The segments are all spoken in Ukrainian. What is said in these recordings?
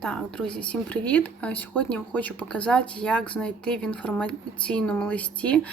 Так, друзі, всім привіт! Е, Сьогодні я хочу показати, як знайти в інформаційному листі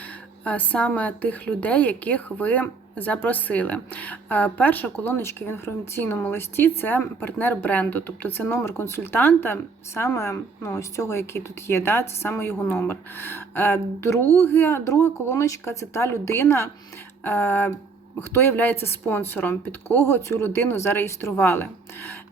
е, саме тих людей, яких ви запросили. Е, Перша колоночка в інформаційному листі це партнер бренду, тобто це номер консультанта, саме ну, з цього, який тут є, да, це саме його номер. Друга, друга колоночка це та людина. Е, Хто є спонсором, під кого цю людину зареєстрували.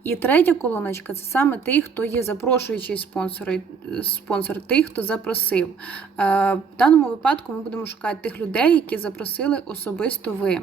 І третя колоночка це саме той, хто є запрошуючий спонсор, спонсор тих, хто запросив. Е, В даному випадку ми будемо шукати тих людей, які запросили особисто ви.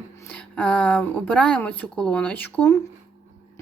Е, Обираємо цю колоночку,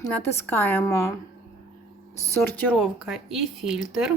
натискаємо сортировка і фільтр.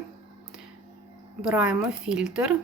Обираємо фільтр.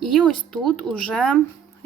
І ось тут уже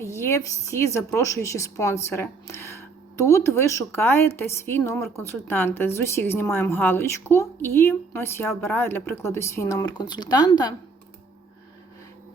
є всі запрошуючі спонсори. Тут ви шукаєте свій номер консультанта. З усіх знімаємо галочку, і ось я обираю, для прикладу, свій номер консультанта.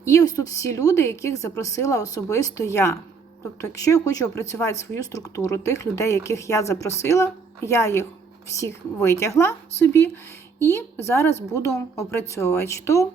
І ось тут всі люди, яких запросила особисто я. Тобто, якщо я хочу опрацювати свою структуру тих людей, яких я запросила, я їх всіх витягла собі. І зараз буду опрацьовувати, чи то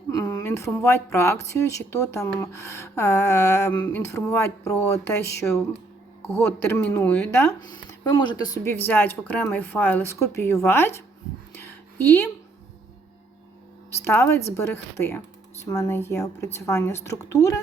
інформувати про акцію, чи то там е, інформувати про те, що кого термінують. Да? Ви можете собі взяти в окремий файл, скопіювати і вставити, зберегти. Ось у мене є опрацювання структури.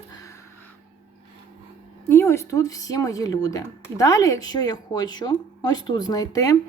І ось тут всі мої люди. Далі, якщо я хочу, ось тут знайти,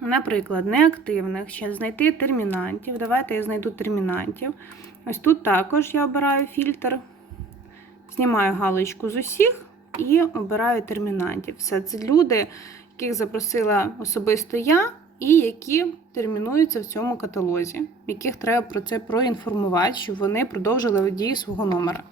наприклад, неактивних, ще знайти термінантів. Давайте я знайду термінантів. Ось тут також я обираю фільтр, знімаю галочку з усіх і обираю термінантів. Все це люди, яких запросила особисто я, і які термінуються в цьому каталозі, яких треба про це проінформувати, щоб вони продовжили дію свого номера.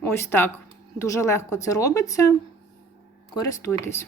Ось так. Дуже легко це робиться. Користуйтесь.